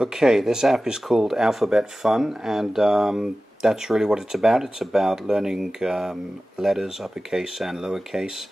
Okay, this app is called Alphabet Fun, and um, that's really what it's about. It's about learning um, letters, uppercase and lowercase,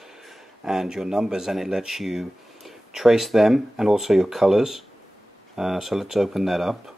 and your numbers, and it lets you trace them and also your colors. Uh, so let's open that up.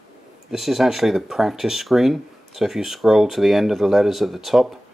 This is actually the practice screen. So if you scroll to the end of the letters at the top,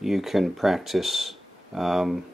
you can practice um,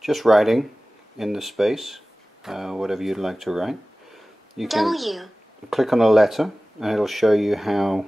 just writing in the space, uh, whatever you'd like to write you can w. click on a letter and it'll show you how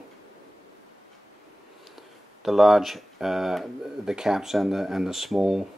the large, uh, the caps and the, and the small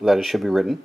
letters should be written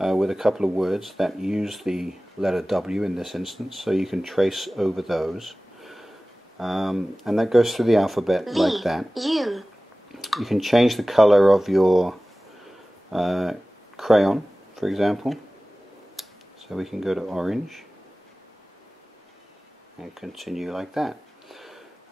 uh, with a couple of words that use the letter W in this instance so you can trace over those. Um, and that goes through the alphabet v, like that. U. you can change the color of your uh, crayon for example. So we can go to orange and continue like that.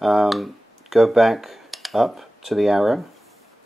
Um, go back up to the arrow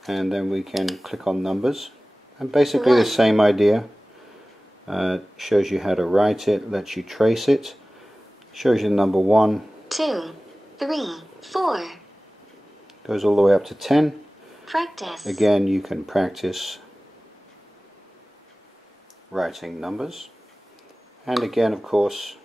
and then we can click on numbers. And basically the same idea uh, shows you how to write it lets you trace it. Shows you number one. Two three four. Goes all the way up to 10 practice. Again you can practice writing numbers. And again of course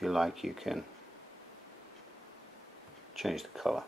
if you like you can change the color.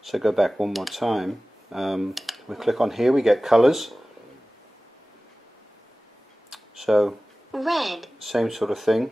So go back one more time. Um, we click on here we get colors. So red. same sort of thing.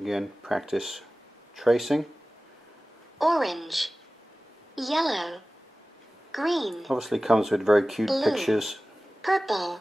Again practice tracing. Orange. Yellow. Green. Obviously comes with very cute blue, pictures. Purple.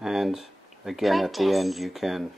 And again practice. at the end you can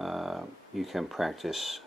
uh, you can practice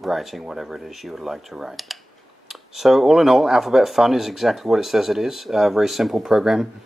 writing whatever it is you would like to write. So all in all, Alphabet Fun is exactly what it says it is. A very simple program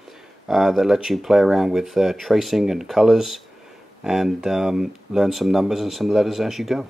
uh, that lets you play around with uh, tracing and colors and um, learn some numbers and some letters as you go.